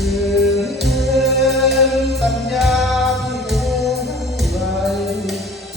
เหลือไว้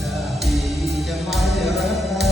จากที่จะไม่รักใคร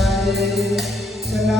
จะไหน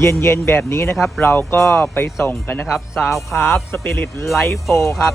เย็นๆ แบบนี้นะครับเราก็ไปส่งกันนะครับซาวคราฟสปิริตไลฟ์โฟครับ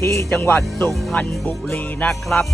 ที่จังหวัดสุพรรณบุรีนะครับ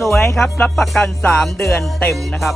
สวยๆ ครับ รับประกัน 3 เดือนเต็มนะครับ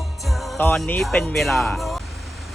ตอนนี้เป็นเวลา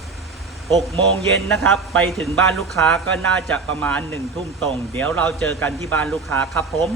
6 โมงเย็นนะครับ ไปถึงบ้านลูกค้าก็น่าจะประมาณ 1 ทุ่มตรง เดี๋ยวเราเจอกันที่บ้านลูกค้าครับผม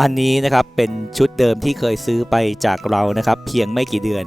อันนี้นะครับเป็นชุดเดิมที่เคยซื้อไปจากเรานะครับ เพียงไม่กี่เดือน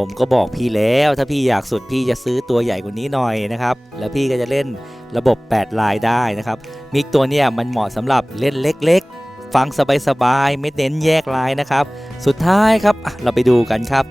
ผมก็บอกพี่แล้ว ถ้าพี่อยากสุดพี่จะซื้อตัวใหญ่กว่านี้หน่อยนะครับ แล้วพี่ก็จะเล่นระบบ 8 ลายได้นะครับ มิกตัวเนี้ยมันเหมาะสำหรับเล่นเล็ก ๆ ฟังสบายๆ ไม่เน้นแยกลายนะครับ สุดท้ายครับเราไปดูกันครับ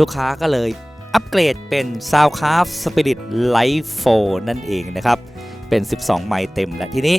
ลูกค้าก็เลยอัปเกรดเป็น Soundcraft Spirit Live 4นั่นเองนะครับ เป็น 12 ไม์เต็มและทีนี้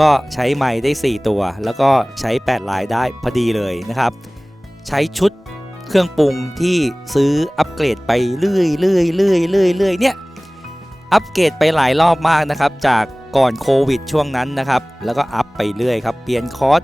ก็ใช้ไม้ได้ 4 ตัว แล้วก็ใช้ 8 ลายได้พอดีเลยนะครับ ใช้ชุด เครื่องปรุงที่ซื้ออัปเกรดไปเรื่อยเรื่อยเรื่อยเรื่อยเรื่อยเนี่ยอัปเกรดไปหลายรอบมากนะครับ จากก่อนโควิดช่วงนั้นนะครับ แล้วก็อัพไปเรื่อยครับ เปลี่ยนคอร์ส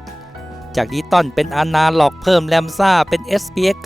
จากดิจิตอลเป็นอนาล็อกเพิ่มแรมซ่าเป็น SPX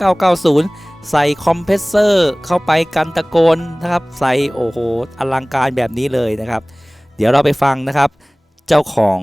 990 ใส่คอมเพรสเซอร์เข้าไปกันตะโกนนะครับ ใส่โอ้โหอลังการแบบนี้เลยนะครับ เดี๋ยวเราไปฟังนะครับ เจ้าของ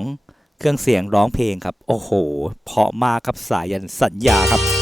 เครื่องเสียงร้องเพลงครับ โอ้โห เพาะมากครับสายันสัญญาครับ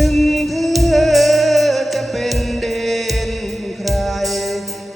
ถึงเธอจะเป็นเด่นใคร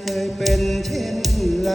เคยเป็นเช่นไร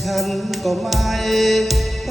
ฉันก็ไม่พ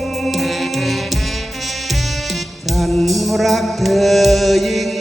งฉันรักเธอยิ่ง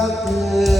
รัก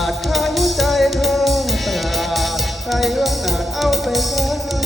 าดขายใจห้างตลาดใครเรื่องอาจเอาไปค้า